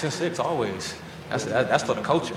Bucks and six always. That's that, that's for the culture.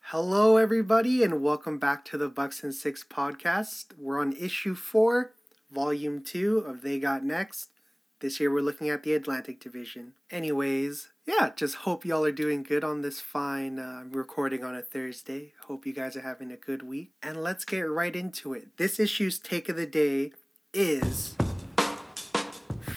Hello, everybody, and welcome back to the Bucks and Six podcast. We're on issue four, volume two of They Got Next. This year, we're looking at the Atlantic Division. Anyways, yeah, just hope y'all are doing good on this fine uh, recording on a Thursday. Hope you guys are having a good week. And let's get right into it. This issue's take of the day is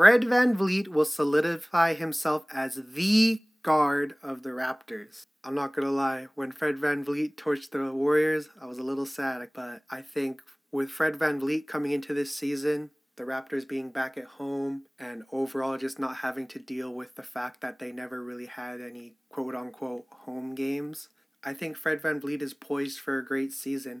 Fred VanVleet will solidify himself as the guard of the Raptors. I'm not gonna lie, when Fred VanVleet torched the Warriors, I was a little sad, but I think with Fred VanVleet coming into this season, the Raptors being back at home, and overall just not having to deal with the fact that they never really had any quote unquote home games. I think Fred VanVleet is poised for a great season.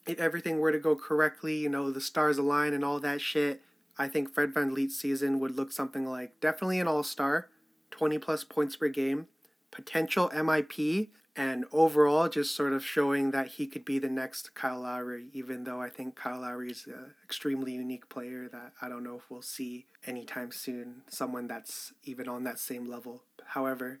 If everything were to go correctly, you know, the stars align and all that shit, I think Fred Van VanVleet's season would look something like definitely an all star, 20 plus points per game, potential MIP, and overall just sort of showing that he could be the next Kyle Lowry, even though I think Kyle Lowry is an extremely unique player that I don't know if we'll see anytime soon, someone that's even on that same level. However,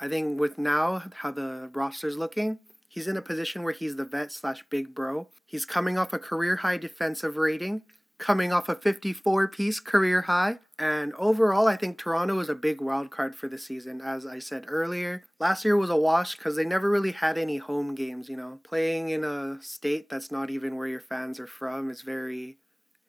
I think with now how the roster's looking, he's in a position where he's the vet slash big bro. He's coming off a career high defensive rating coming off a 54 piece career high. And overall, I think Toronto is a big wild card for the season. As I said earlier, last year was a wash because they never really had any home games. You know, playing in a state that's not even where your fans are from is very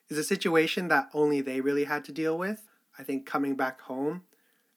is a situation that only they really had to deal with. I think coming back home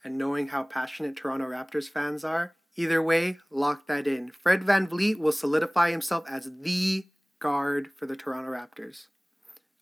and knowing how passionate Toronto Raptors fans are. Either way, lock that in. Fred VanVleet will solidify himself as the guard for the Toronto Raptors.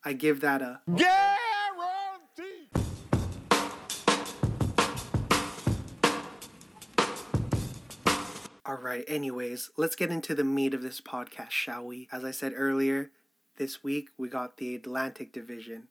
I give that a guarantee. All right, anyways, let's get into the meat of this podcast, shall we? As I said earlier, this week we got the Atlantic Division.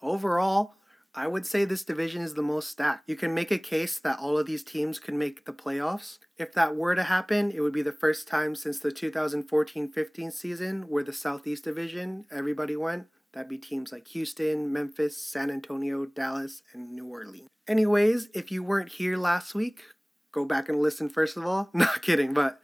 Overall, I would say this division is the most stacked. You can make a case that all of these teams could make the playoffs. If that were to happen, it would be the first time since the 2014 15 season where the Southeast Division, everybody went. That'd be teams like Houston, Memphis, San Antonio, Dallas, and New Orleans. Anyways, if you weren't here last week, go back and listen first of all. Not kidding, but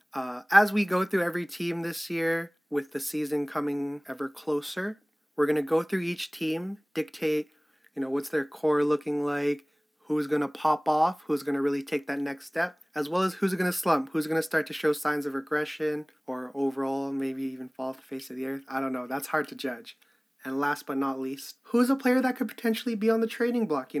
uh, as we go through every team this year, with the season coming ever closer, we're gonna go through each team, dictate, you know, what's their core looking like, who's gonna pop off, who's gonna really take that next step, as well as who's gonna slump, who's gonna start to show signs of regression, or overall maybe even fall off the face of the earth. I don't know. That's hard to judge. And last but not least, who's a player that could potentially be on the trading block? You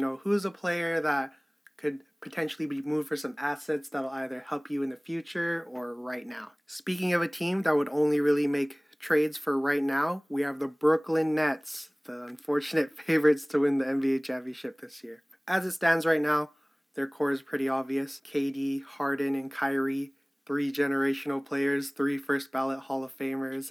know, who's a player that could potentially be moved for some assets that'll either help you in the future or right now. Speaking of a team that would only really make trades for right now, we have the Brooklyn Nets, the unfortunate favorites to win the NBA championship this year. As it stands right now, their core is pretty obvious. KD, Harden, and Kyrie three generational players, three first ballot Hall of Famers,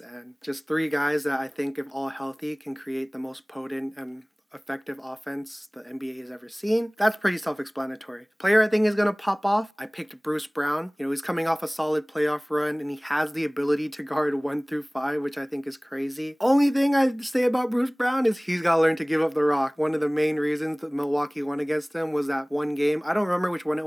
and just three guys that I think, if all healthy, can create the most potent and effective offense the NBA has ever seen. That's pretty self explanatory. Player I think is going to pop off. I picked Bruce Brown. You know, he's coming off a solid playoff run and he has the ability to guard one through five, which I think is crazy. Only thing I'd say about Bruce Brown is he's got to learn to give up the rock. One of the main reasons that Milwaukee won against him was that one game. I don't remember which one it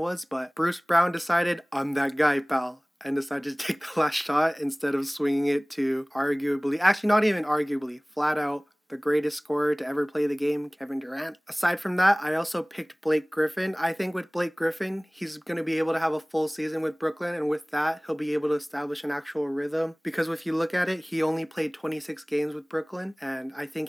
was, but Bruce Brown decided, I'm that guy, pal and decided to take the last shot instead of swinging it to arguably, actually, not even arguably, flat out the greatest scorer to ever play the game, Kevin Durant. Aside from that, I also picked Blake Griffin. I think with Blake Griffin, he's going to be able to have a full season with Brooklyn, and with that, he'll be able to establish an actual rhythm. Because if you look at it, he only played 26 games with Brooklyn, and I think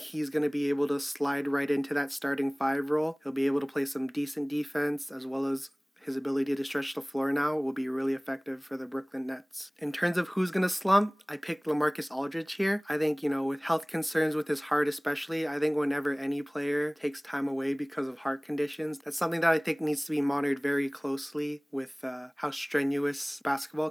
he's going to be able to slide right into that starting five role. He'll be able to play some decent defense as well as his ability to stretch the floor now will be really effective for the Brooklyn Nets. In terms of who's going to slump, I picked LaMarcus Aldridge here. I think, you know, with health concerns with his heart especially, I think whenever any player takes time away because of heart conditions, that's something that I think needs to be monitored very closely with uh, how strenuous basketball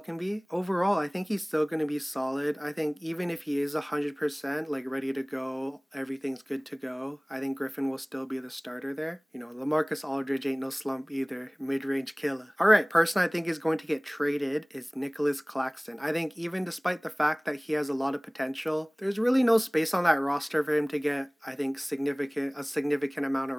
can be. Overall, I think he's still going to be solid. I think even if he is 100% like ready to go, everything's good to go, I think Griffin will still be the starter there. You know, LaMarcus Aldridge ain't no slump either. Mid-range range killer. All right, person I think is going to get traded is Nicolas Claxton. I think even despite the fact that he has a lot of potential, there's really no space on that roster for him to get, I think, significant a significant amount of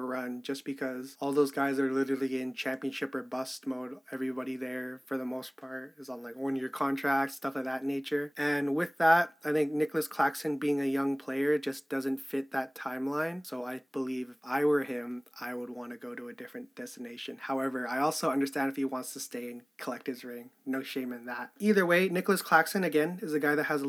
run just because all those guys are literally in championship or bust mode. Everybody there for the most part is on like one year contracts, stuff of that nature. And with that, I think Nicolas Claxton being a young player just doesn't fit that timeline. So I believe if I were him, I would want to go to a different destination. However, I also understand if he wants to stay and collect his ring. No shame in that. Either way, Nicolas Claxton, again, is a guy that has a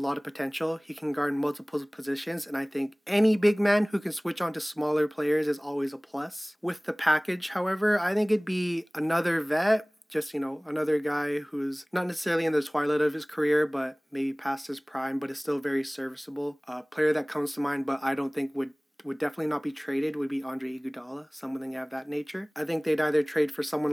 lot of potential. He can guard multiple positions, and I think any big man who can switch on to smaller players is always a plus. With the package, however, I think it'd be another vet just you know another guy who's not necessarily in the twilight of his career but maybe past his prime but is still very serviceable a player that comes to mind but i don't think would would definitely not be traded would be Andre Iguodala, something of that nature. I think they'd either trade for someone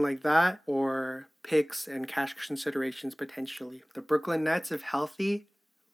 like that or picks and cash considerations potentially. The Brooklyn Nets, if healthy,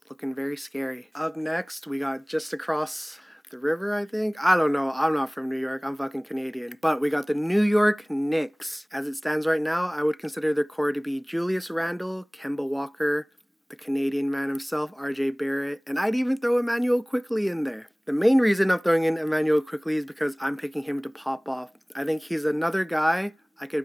looking very scary. Up next, we got just across the river, I think. I don't know. I'm not from New York. I'm fucking Canadian. But we got the New York Knicks. As it stands right now, I would consider their core to be Julius Randle, Kemba Walker, the Canadian man himself, RJ Barrett, and I'd even throw Immanuel Quickley in there. The main reason I'm throwing in Immanuel Quickley is because I'm picking him to pop off. I think he's another guy I could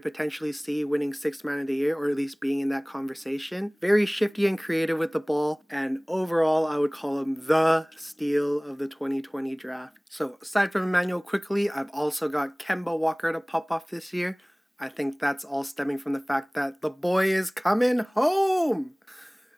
potentially see winning Sixth Man of the Year or at least being in that conversation. Very shifty and creative with the ball, and overall, I would call him the steal of the 2020 draft. So, aside from Immanuel Quickley, I've also got Kemba Walker to pop off this year. I think that's all stemming from the fact that the boy is coming home.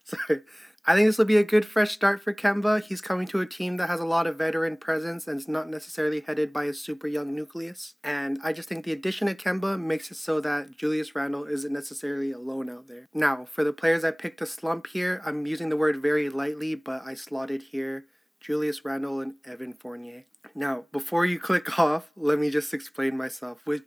Sorry. I think this will be a good fresh start for Kemba. He's coming to a team that has a lot of veteran presence and is not necessarily headed by a super young nucleus. And I just think the addition of Kemba makes it so that Julius Randle isn't necessarily alone out there. Now, for the players I picked to slump here, I'm using the word very lightly, but I slotted here Julius Randle and Evan Fournier. Now, before you click off, let me just explain myself. With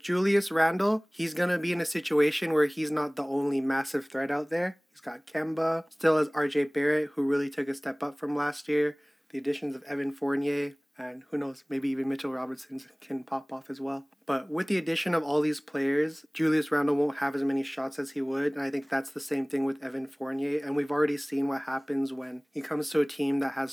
Julius Randle, he's going to be in a situation where he's not the only massive threat out there. He's got Kemba, still has RJ Barrett, who really took a step up from last year. The additions of Evan Fournier, and who knows, maybe even Mitchell Robinson can pop off as well. But with the addition of all these players, Julius Randle won't have as many shots as he would, and I think that's the same thing with Evan Fournier. And we've already seen what happens when he comes to a team that has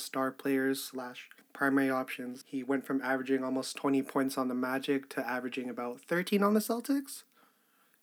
star players slash primary options. He went from averaging almost 20 points on the Magic to averaging about 13 on the Celtics.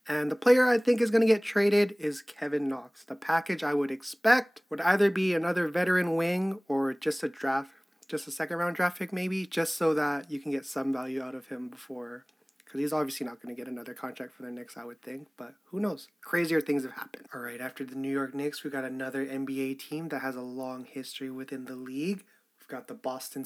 And the player I think is going to get traded is Kevin Knox. The package I would expect would either be another veteran wing or just a draft, just a second round draft pick, maybe, just so that you can get some value out of him before. Because he's obviously not going to get another contract for the Knicks, I would think. But who knows? Crazier things have happened. All right, after the New York Knicks, we got another NBA team that has a long history within the league We've got the Boston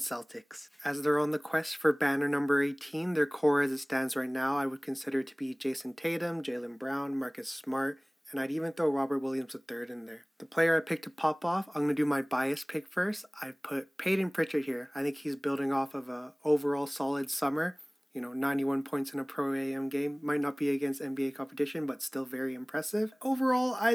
Celtics. As they're on the quest for banner number 18, their core as it stands right now, I would consider to be Jayson Tatum, Jaylen Brown, Marcus Smart, and I'd even throw Robert Williams III in there. The player I picked to pop off, I'm gonna do my bias pick first. I put Payton Pritchard here. I think he's building off of a overall solid summer you know, 91 points in a pro AM game. Might not be against NBA competition, but still very impressive. Overall, I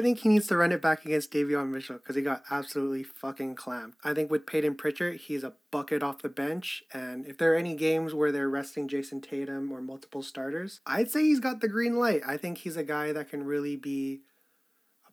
think he needs to run it back against Davion Mitchell because he got absolutely fucking clamped. I think with Payton Pritchard, he's a bucket off the bench. And if there are any games where they're resting Jayson Tatum or multiple starters, I'd say he's got the green light. I think he's a guy that can really be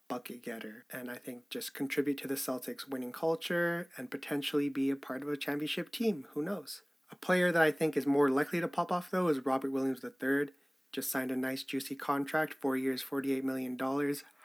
bucket getter and I think just contribute to the Celtics winning culture and potentially be a part of a championship team. Who knows? A player that I think is more likely to pop off though is Robert Williams III. Just signed a nice juicy contract, four years, $48 million.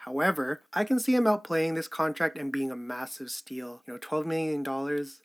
However, I can see him outplaying this contract and being a massive steal. You know, $12 million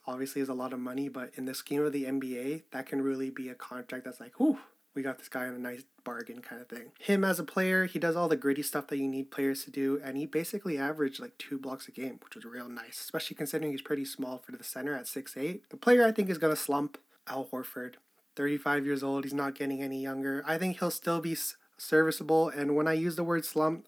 obviously is a lot of money, but in the scheme of the NBA, that can really be a contract that's like, whew, we got this guy on a nice bargain kind of thing. Him as a player, he does all the gritty stuff that you need players to do, and he basically averaged like two blocks a game, which was real nice, especially considering he's pretty small for the center at six eight. The player I think is going to slump Al Horford. 35 years old, he's not getting any younger. I think he'll still be serviceable. And when I use the word slump,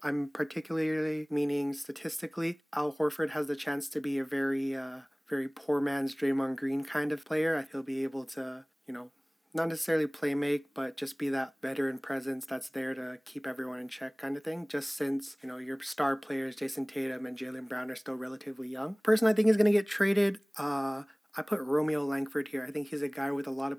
I'm particularly meaning statistically. Al Horford has the chance to be a very, uh, very poor man's Draymond Green kind of player. He'll be able to, you know, not necessarily play make, but just be that veteran presence that's there to keep everyone in check kind of thing. Just since, you know, your star players, Jayson Tatum and Jaylen Brown, are still relatively young. Person I think is going to get traded, uh, I put Romeo Langford here. I think he's a guy with a lot of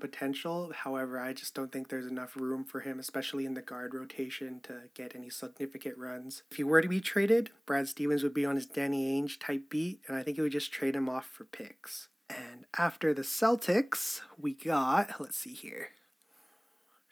potential. However, I just don't think there's enough room for him, especially in the guard rotation, to get any significant runs. If he were to be traded, Brad Stevens would be on his Danny Ainge type beat, and I think he would just trade him off for picks. And after the Celtics, we got, let's see here.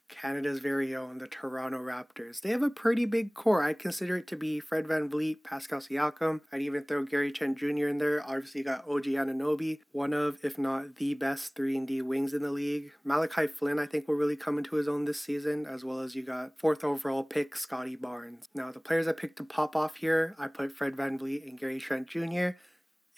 Canada's very own, the Toronto Raptors. They have a pretty big core. I'd consider it to be Fred VanVleet, Pascal Siakam. I'd even throw Gary Trent Jr. in there. Obviously, you got OG Anunoby, one of, if not the best 3 and D wings in the league. Malachi Flynn, I think, will really come into his own this season, as well as you got fourth overall pick Scottie Barnes. Now, the players I picked to pop off here, I put Fred VanVleet and Gary Trent Jr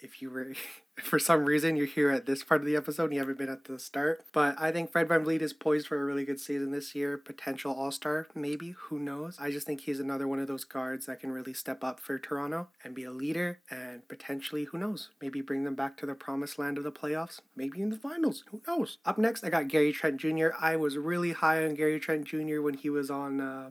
if you were for some reason you're here at this part of the episode and you haven't been at the start. But I think Fred VanVleet is poised for a really good season this year, potential all star, maybe, who knows. I just think he's another one of those guards that can really step up for Toronto and be a leader and potentially, who knows, maybe bring them back to the promised land of the playoffs, maybe in the finals, who knows. Up next, I got Gary Trent Jr. I was really high on Gary Trent Jr. when he was on uh,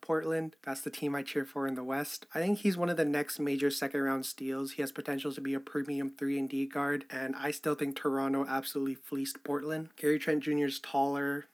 Portland. That's the team I cheer for in the West. I think he's one of the next major second round steals. He has potential to be a premium 3 and D guard, and I still think Toronto absolutely fleeced Portland. Gary Trent Jr. is taller.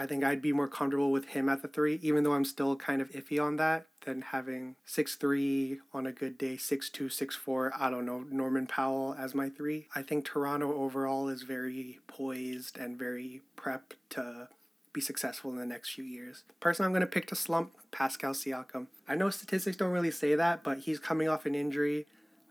I think I'd be more comfortable with him at the three, even though I'm still kind of iffy on that, than having six three on a good day, six two, six four. I don't know, Norman Powell as my three. I think Toronto overall is very poised and very prepped to be successful in the next few years. person I'm going to pick to slump, Pascal Siakam. I know statistics don't really say that, but he's coming off an injury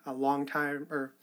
a long time, or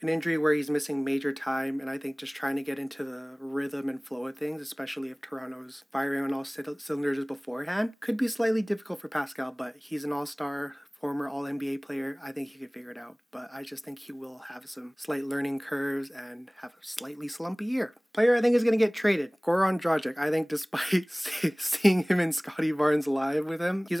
an injury where he's missing major time, and I think just trying to get into the rhythm and flow of things, especially if Toronto's firing on all cylinders beforehand, could be slightly difficult for Pascal. But he's an all-star former All NBA player, I think he could figure it out. But I just think he will have some slight learning curves and have a slightly slumpy year. Player I think is going to get traded, Goran Dragic. I think despite seeing him in Scottie Barnes live with him, he's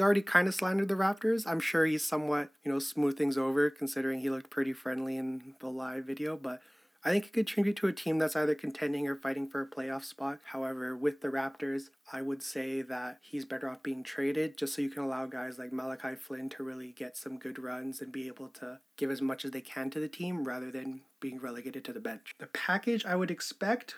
already kind of slandered the Raptors. I'm sure he's somewhat, you know, smooth things over considering he looked pretty friendly in the live video, but I think he could contribute to a team that's either contending or fighting for a playoff spot. However, with the Raptors, I would say that he's better off being traded just so you can allow guys like Malachi Flynn to really get some good runs and be able to give as much as they can to the team rather than being relegated to the bench. The package I would expect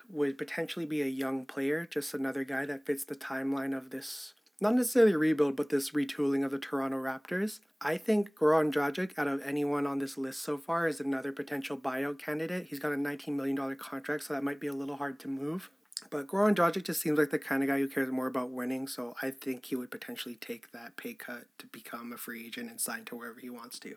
would potentially be a young player, just another guy that fits the timeline of this not necessarily rebuild, but this retooling of the Toronto Raptors. I think Goran Dragic, out of anyone on this list so far, is another potential buyout candidate. He's got a $19 million contract, so that might be a little hard to move. But Goran Dragic just seems like the kind of guy who cares more about winning, so I think he would potentially take that pay cut to become a free agent and sign to wherever he wants to.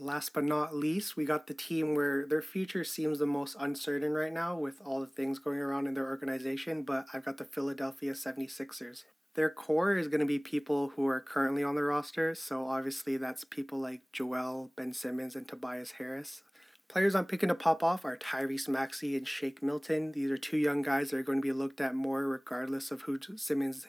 Last but not least, we got the team where their future seems the most uncertain right now with all the things going around in their organization, but I've got the Philadelphia 76ers their core is going to be people who are currently on the roster. So obviously that's people like Joel, Ben Simmons, and Tobias Harris. Players I'm picking to pop off are Tyrese Maxey and Shake Milton. These are two young guys that are going to be looked at more regardless of who Simmons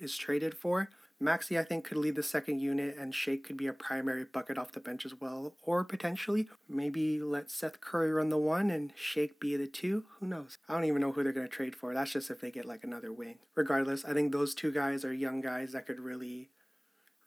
is traded for. Maxey, I think, could lead the second unit, and Shake could be a primary bucket off the bench as well. Or potentially, maybe let Seth Curry run the one and Shake be the two. Who knows? I don't even know who they're going to trade for. That's just if they get like another wing. Regardless, I think those two guys are young guys that could really,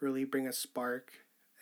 really bring a spark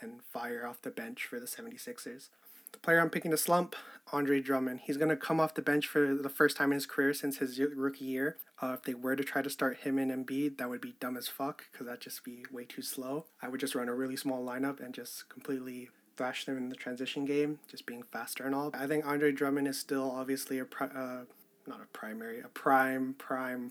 and fire off the bench for the 76ers. The player I'm picking to slump, Andre Drummond. He's going to come off the bench for the first time in his career since his rookie year. Uh, if they were to try to start him and Embiid, that would be dumb as fuck because that'd just be way too slow. I would just run a really small lineup and just completely thrash them in the transition game, just being faster and all. I think Andre Drummond is still obviously a pri- uh, not a primary, a prime, prime,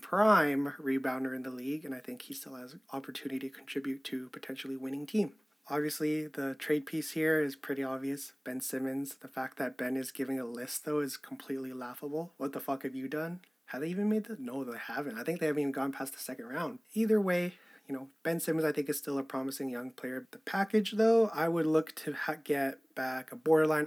prime rebounder in the league, and I think he still has opportunity to contribute to potentially winning team. Obviously, the trade piece here is pretty obvious. Ben Simmons. The fact that Ben is giving a list, though, is completely laughable. What the fuck have you done? Have they even made the? No, they haven't. I think they haven't even gone past the second round. Either way, you know, Ben Simmons, I think, is still a promising young player. The package, though, I would look to ha- get back a borderline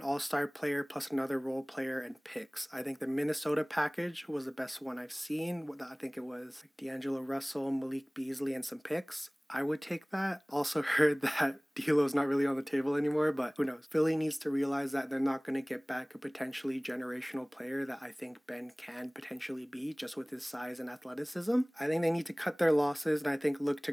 all star player plus another role player and picks. I think the Minnesota package was the best one I've seen. I think it was D'Angelo Russell, Malik Beasley, and some picks. I would take that. Also heard that D'Lo's not really on the table anymore, but who knows? Philly needs to realize that they're not going to get back a potentially generational player that I think Ben can potentially be just with his size and athleticism. I think they need to cut their losses and I think look to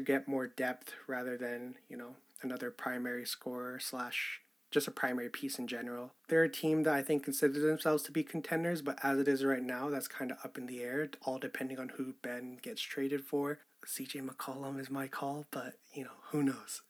get more depth rather than, you know, another primary scorer slash just a primary piece in general. They're a team that I think consider themselves to be contenders, but as it is right now, that's kind of up in the air, all depending on who Ben gets traded for. CJ McCollum is my call, but you know, who knows.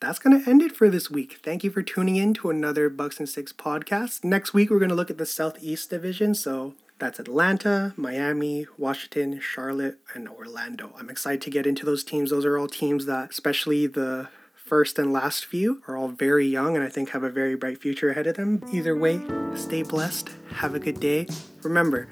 That's going to end it for this week. Thank you for tuning in to another Bucks and Six podcast. Next week, we're going to look at the Southeast Division. So that's Atlanta, Miami, Washington, Charlotte, and Orlando. I'm excited to get into those teams. Those are all teams that, especially the first and last few, are all very young and I think have a very bright future ahead of them. Either way, stay blessed, have a good day. Remember,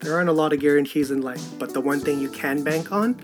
there aren't a lot of guarantees in life, but the one thing you can bank on,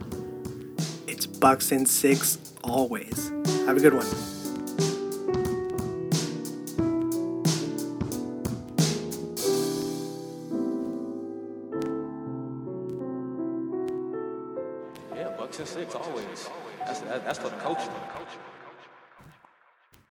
And Six always. Have a good one.